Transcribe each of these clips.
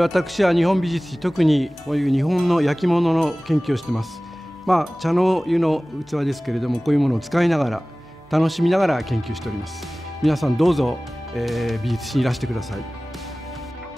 私は日本美術史特にこういう日本の焼き物の研究をしてます。まあ茶の湯の器ですけれどもこういうものを使いながら楽しみながら研究しております。皆さんどうぞ、えー、美術史にいらしてください。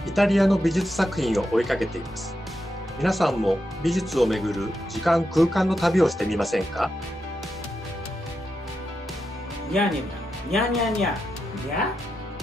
イタリアの美術作品を追いかけています。皆さんも美術をめぐる時間空間の旅をしてみませんか？にゃにゃにゃにゃにゃにゃ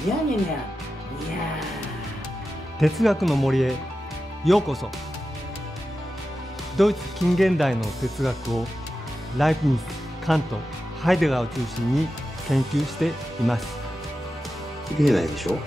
にゃにゃにゃにゃ哲学の森へようこそ。ドイツ近現代の哲学をライプニス、カント、ハイデガーを中心に研究しています。見えないでしょ？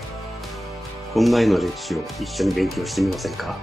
こんな絵の歴史を一緒に勉強してみませんか？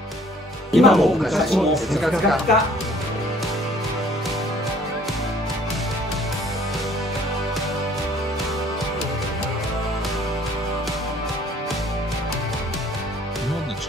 今も昔も哲学家。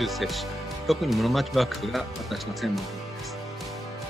日本の中世史特に室町幕府が私の専門分です。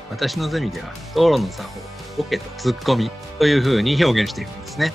私のゼミでは道路の作法ボケとツッコミというふうに表現しているんですね。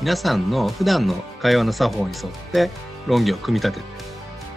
皆さんの普段の会話の作法に沿って論議を組み立てて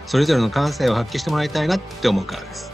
それぞれの感性を発揮してもらいたいなって思うからです。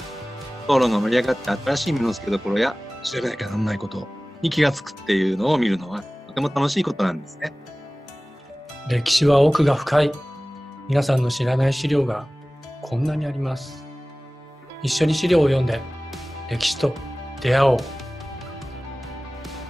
討論が盛り上がって新しい目の付けどころや調べなきゃならないことに気がつくっていうのを見るのはとても楽しいことなんですね。歴史は奥が深い。皆さんの知らない資料がこんなにあります。一緒に資料を読んで歴史と出会おう。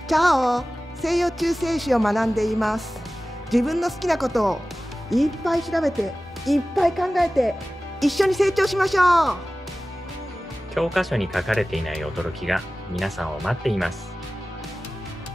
チャオ西洋中世史を学んでいます。自分の好きなことをいっぱい調べていっぱい考えて一緒に成長しましょう。教科書に書かれていない驚きが皆さんを待っています。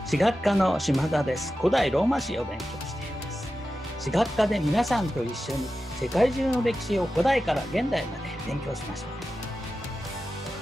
史学科の島田です。古代ローマ史を勉強しています。史学科で皆さんと一緒に世界中の歴史を古代から現代まで勉強しましょ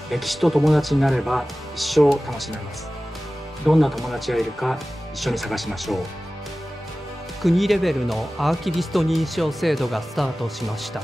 う。歴史と友達になれば一生楽しめます。どんな友達がいるか一緒に探しましょう。国レベルのアーキビスト認証制度がスタートしました。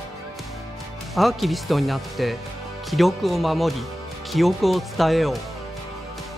アーキビストになって記録を守り記憶を伝えよう。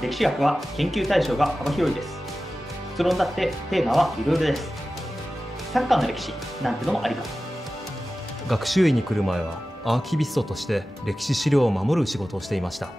歴史学は研究対象が幅広いです。結論だってテーマはいろいろです。サッカーの歴史なんてのもありか学習院に来る前はアーキビストとして歴史資料を守る仕事をしていました。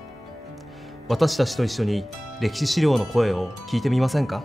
私たちと一緒に歴史資料の声を聞いてみませんか？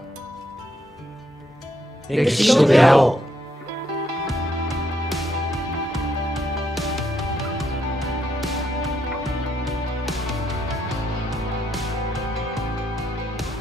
歴史と出会おう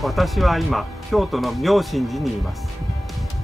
私は今京都の妙心寺にいます。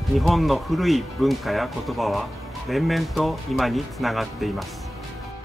日本の古い文化や言葉は連綿と今につながっています。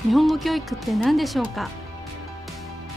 日本語教育って何でしょうか？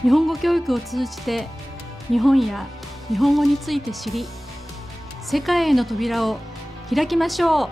日本語教育を通じて日本や日本語について知り世界への扉を開きましょ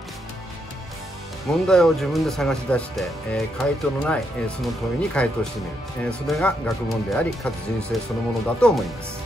う。問題を自分で探し出して、えー、回答のない、えー、その問いに回答してみる、えー、それが学問でありかつ人生そのものだと思います。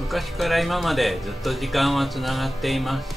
昔から今までずっと時間はつながっています。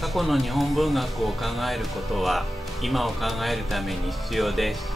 過去の日本文学を考えることは今を考えるために必要です。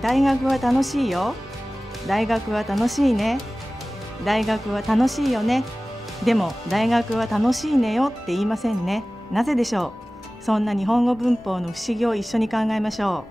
大学は楽しいよ。大学は楽しいね。大学は楽しいよね。でも大学は楽しいねよ。って言いませんね。なぜでしょう？そんな日本語文法の不思議を一緒に考えましょ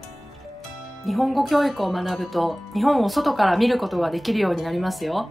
う。日本語教育を学ぶと日本を外から見ることができるようになりますよ。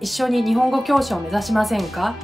一緒に日本語教師を目指しませんか？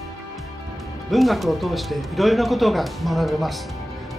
文学を通していろいろなことが学べます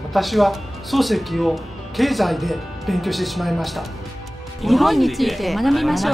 私は漱石を経済で勉強してしまいました。日本について学びましょう。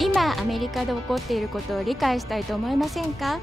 今アメリカで起こっていることを理解したいと思いませんか？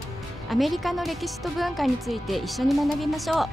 アメリカの歴史と文化について一緒に学びましょ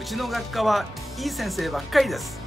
う。うちの学科はいい先生ばっかりです。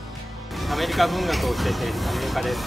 アメリカ文学を教えているアメリカです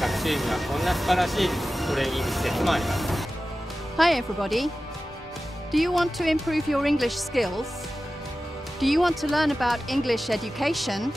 学習にはこんな素晴らしいトレーニング施設もあります。Hi everybody. Do you want to improve your English skills? Do you want to learn about English education?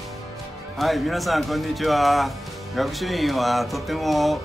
はい皆さんこんにちは。学習院はとっても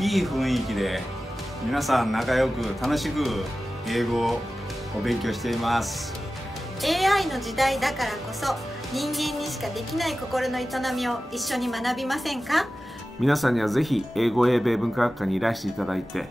いい雰囲気で皆さん仲良く楽しく英語を勉強しています。AI の時代だからこそ人間にしかできない心の営みを一緒に学びませんか？皆さんにはぜひ英語英米文化学科にいらしていただいて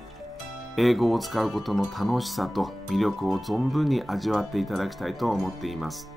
英語を使うことの楽しさと魅力を存分に味わっていただきたいと思っています。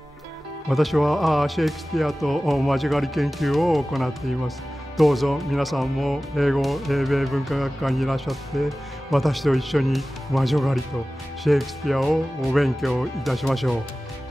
私はシェイクスピアと交わり研究を行っています。どうぞ皆さんも英語英米文化学科にいらっしゃって私と一緒に魔女狩りとシェイクスピアをお勉強いたしましょう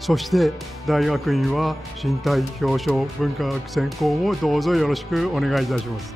そして大学院は身体表彰文化学専攻もどうぞよろしくお願いいたします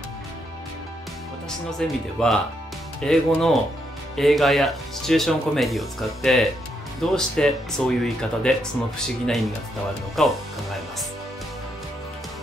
私のゼミでは英語の映画やシチュエーションコメディを使ってどうしてそういう言い方でその不思議な意味が伝わるのかを考えます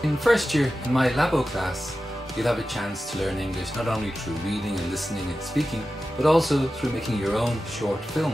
In first year, in my Labo class, you'll have a chance to learn English not only through reading and listening and speaking, but also through making your own short film.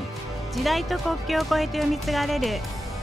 時代と国境を越えて読み継がれる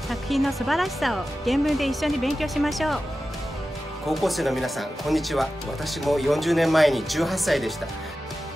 作品の素晴らしさを原文で一緒に勉強しましょう。高校生の皆さんこんにちは。私も40年前に18歳でした。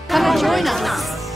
Come join us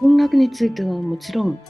音楽についてはもちろん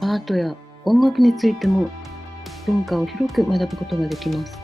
アートや音楽についても文化を広く学ぶことができます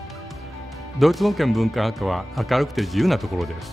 ドイツ語圏文化学科は明るくて自由なところです。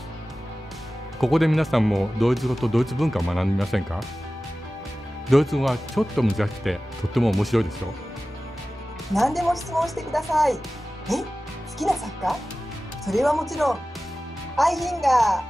ここで皆さんもドイツ語とドイツ文化を学びませんか？ドイツ語はちょっと難しくてとっても面白いですよ何でも質問してください。え？好きな作家？それはもちろん。アイヒンガ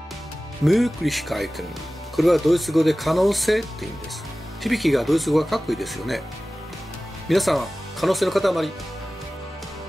ー Möglichkeiten これはドイツ語で可能性って意味です。響きがドイツ語がかっこいいですよね。皆さんは可能性の塊。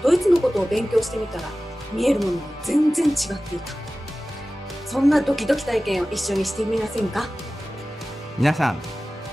ドイツのことを勉強してみたら見えるものが全然違っていたそんなドキドキ体験を一緒にしてみませんか皆さん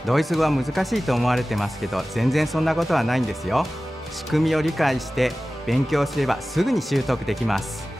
ドイツ語は難しいと思われてますけど全然そんなことはないんですよ仕組みを理解して勉強すればすぐに習得できます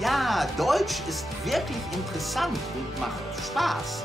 Ja, Deutsch ist wirklich interessant und macht Spaß.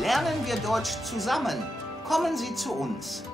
Lernen wir Deutsch zusammen. Kommen Sie zu uns.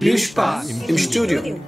Viel Spaß im, im Studium.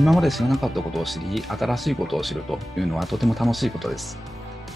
今まで知らなかったことを知り、新しいことを知るというのはとても楽しいことです。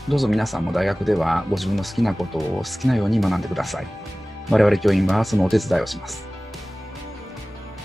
どうぞ皆さんも大学ではご自分の好きなことを好きなように学んでください。我々教員はそのお手伝いをします。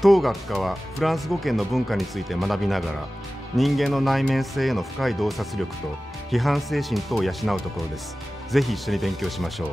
当学科はフランス語圏の文化について学びながら人間の内面性への深い洞察力と批判精神等を養うところですぜひ一緒に勉強しましょ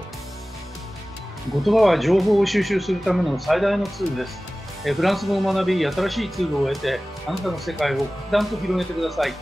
う言葉は情報を収集するための最大のツールですフランス語を学び新しいツールを得てあなたの世界を格段と広げてください。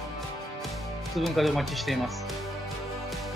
通文化でお待ちしています。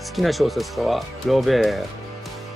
好きな小説家はローベール。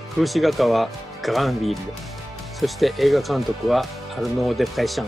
風刺画家はグランビール。そして映画監督はアルノー・デ・プレシャン。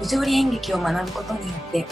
不条理演劇を学ぶことによって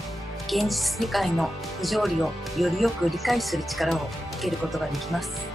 現実世界の不条理をよりよく理解する力をつけることができます。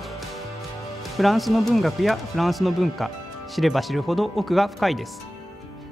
フランスの文学やフランスの文化知れば知るほど奥が深いです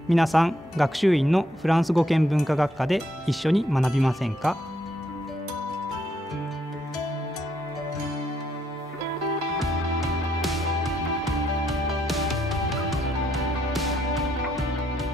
皆さん学習院のフランス語圏文化学科で一緒に学びませんか？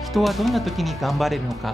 人はどんな時に頑張れるのか？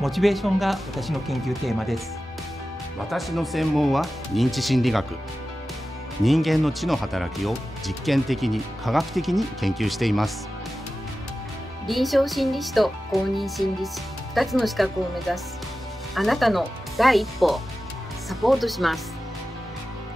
モチベーションが私の研究テーマです。私の専門は認知心理学。人間の知の働きを実験的に科学的に研究しています。臨床心理士と公認心理士2つの資格を目指す。あなたの第一歩をサポートします。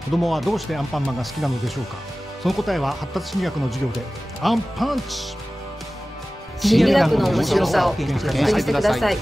子供はどうしてアンパンマンが好きなのでしょうか？その答えは発達心理学の授業でアンパンチ。心理学の面白さを確認してください。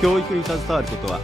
教育に携わることは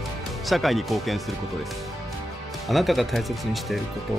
社会に貢献することです。あなたが大切にしていることを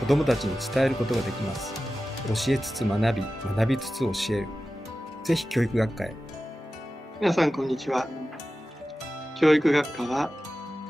子どもたちに伝えることができます。教えつつ学び学びつつ教える。ぜひ教育学科へ。皆さんこんにちは。教育学科は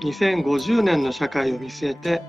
2050年の社会を見据えて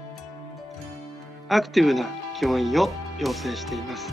アクティブな教員を養成しています。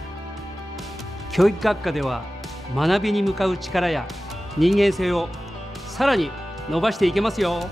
教育学科では学びに向かう力や人間性をさらに伸ばしていけますよ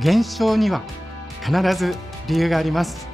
現象には必ず理由があります。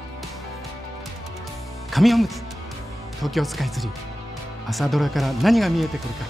紙おむつ東京スカイツリー朝ドラから何が見えてくるか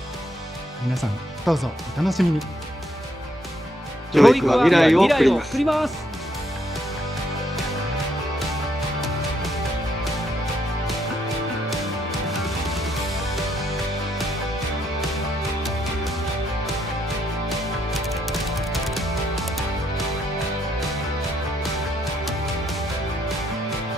皆さんどうぞお楽しみに。教育は未来を未来を作ります。